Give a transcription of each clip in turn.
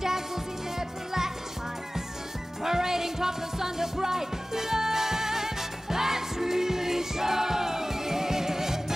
dazzles in their black tights, parading topless under bright lights. That's really showing.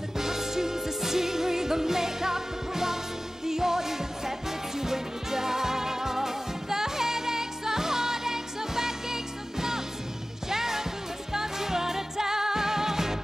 The costumes, the scenery, the makeup, the props, the audience that lifts you when you're down. The headaches, the heartaches, the backaches, the bumps, the sheriff who has got you out of town.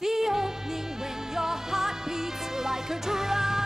The opening when your heart beats like a drum.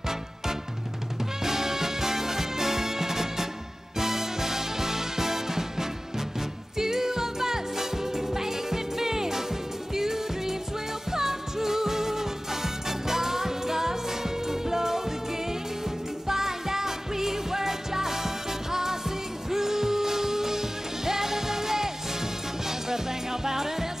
About it is.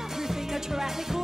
Everything a would allow.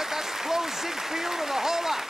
That. That's Flo Ziegfeld and a whole lot.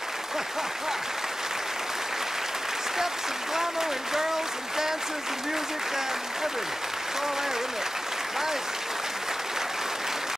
Steps and glamour and girls and dances and music and everything. It's all there, isn't it? Nice.